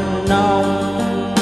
mặn nồng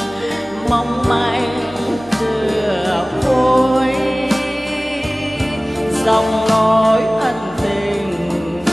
mong manh tựa phôi, dòng lối ân tình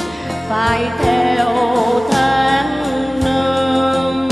phải theo tháng năm.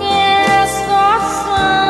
Nghe xót xa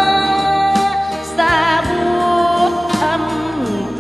xa buốt âm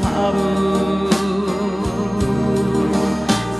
thầm.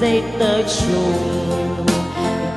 Dây tơ trùng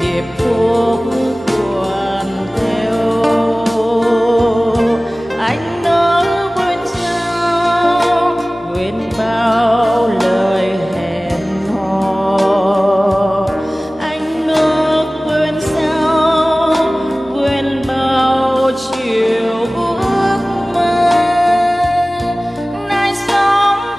điệp khúc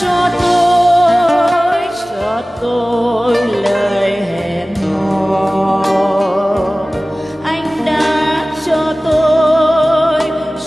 cho tôi cho tôi lời hẹn hò. Anh đã cho tôi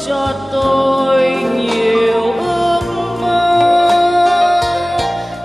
cho tôi nhiều ước mơ.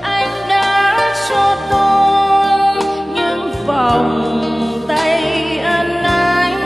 Anh đã cho tôi những vòng tay ân anh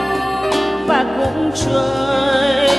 và cũng trời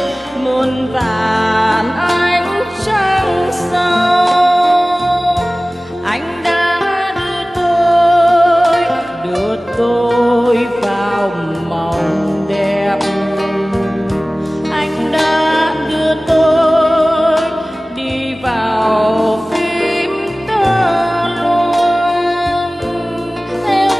muôn vàn anh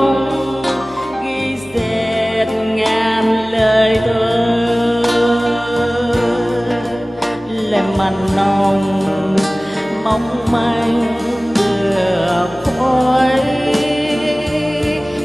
hồng ghi dệt ngàn lời thơ. Lời mặn nồng mong manh tựa khói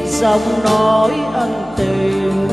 dòng nói ân tình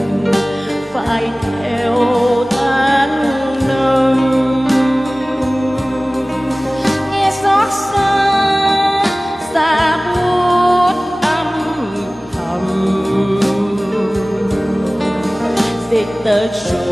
phải theo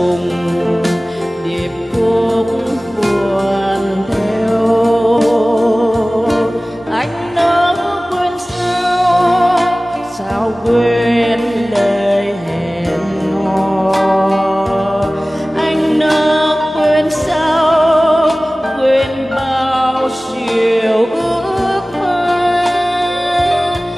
tơ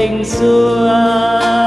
tình xưa.